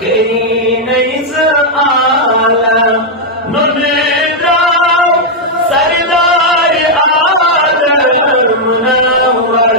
کئی نیز عالم نمدا سردار عالم منور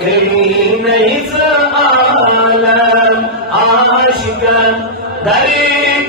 کئی نیز عالم عاشقن در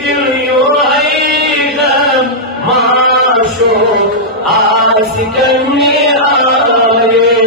دل یو ایدم معشوق عاشقن میں آئے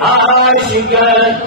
عاشقن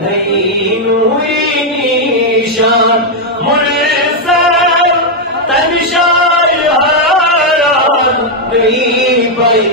نئی نوری نیشان منظر تنشای حیران نئی بھائی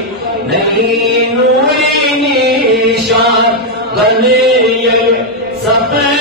نئی نوری نیشان بنے یہ سپنے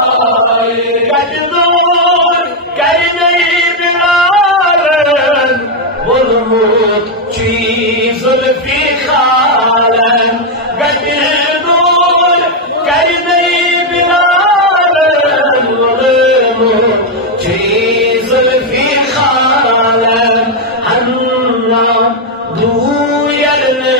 Ai, gratidão!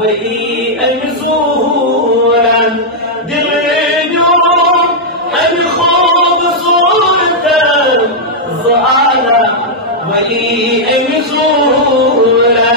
وهي أمزولا دلدور أبخوض صورتا زعالا وهي أمزولا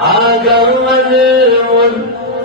عقر مدون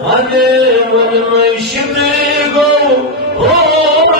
مدون مشبقو هو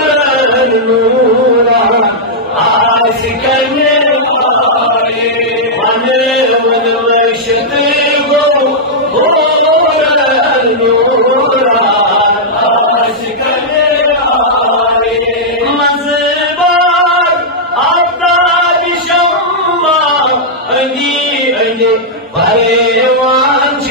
النور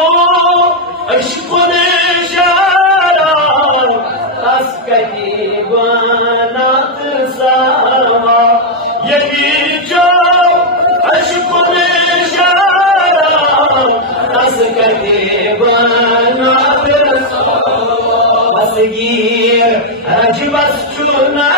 یمچو اشکن شارا اسکتی گوانات ساما یمچو اشکن شارا اسکتی گوانات ساما بس گیر اج بس چونا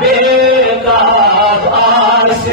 بیتاب آس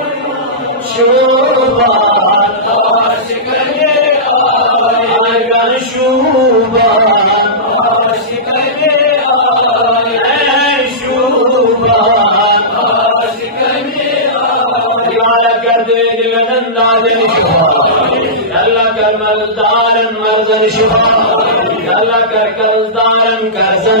ملدارن مرزن شفا یالا کر کلدارن کرزن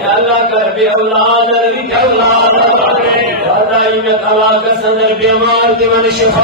یالا کر بی اولادن بی اولادن دائی میں طلاق صدر بیمار دیون شفا،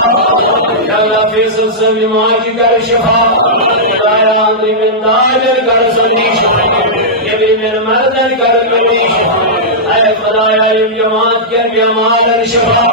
یا اللہ فیصل سے بیمار کی کر شفا خدایا آندی من دائر کر سنی شفا یہ بھی من مردن کر کنی شفا اے خدایا ام جماعت کے بیمار شفا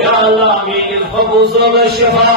یا اللہ امین الفقو صوب شفا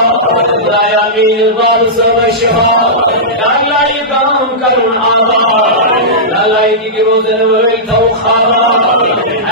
خدایا امین الباب صوب شفا یا اللہ یہ کام کرن آزاد یا اللہ یہ روزن تو خارا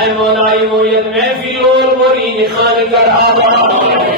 اے مولائی مویت محفی اور مرین خان کر آبا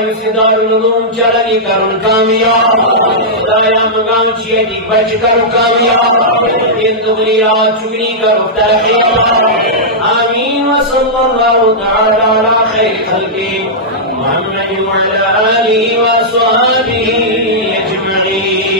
یا اللہ یہ چلنی کرن کامیاب خدایا مگان چیتی بچ کر کامیاب یہ دنیا چگنی کر ترقی آمین و صلی اللہ تعالی علی خیر خلقی محمد وعلى آله وصحبه أجمعين.